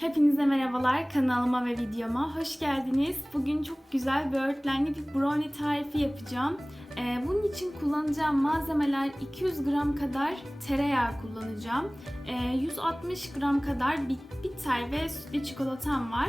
Hepinize merhabalar kanalıma ve videoma hoş geldiniz. Bugün çok güzel böğürtlenli bir brownie tarifi yapacağım. Ee, bunun için kullanacağım malzemeler 200 gram kadar tereyağı kullanacağım. Ee, 160 gram kadar bit- bitter ve sütlü çikolatam var.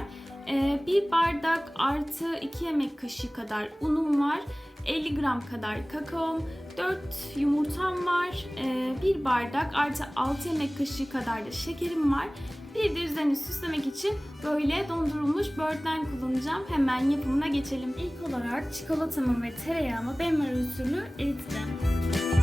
Ee, bir bardak artı 2 yemek kaşığı kadar unum var. 50 gram kadar kakaom, 4 yumurtam var, ee, bir bardak artı 6 yemek kaşığı kadar da şekerim var. Bir de üzerini süslemek için böyle dondurulmuş böğürtlen kullanacağım. Hemen yapımına geçelim. İlk olarak çikolatamı ve tereyağımı benmari usulü eriteceğim.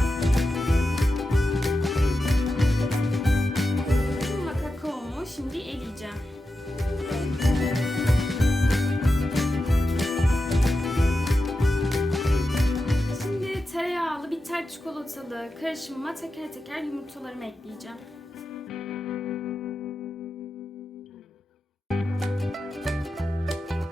Çikolatalı karışımıma teker teker yumurtalarımı ekleyeceğim.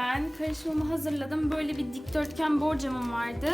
Ben karışımımı hazırladım. Böyle bir dikdörtgen borcamım vardı.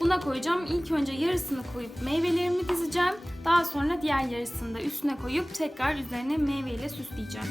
Buna koyacağım. İlk önce yarısını koyup meyvelerimi dizeceğim. Daha sonra diğer yarısını da üstüne koyup tekrar üzerine meyveyle süsleyeceğim.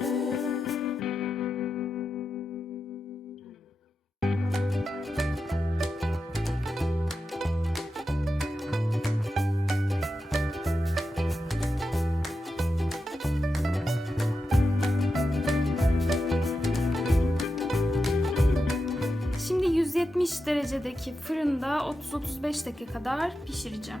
170 derecedeki fırında 30-35 dakika kadar pişireceğim.